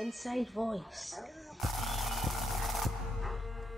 inside voice.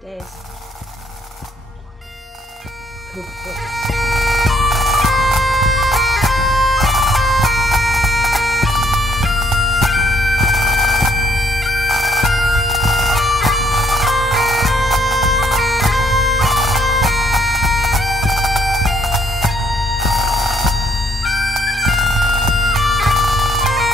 There's.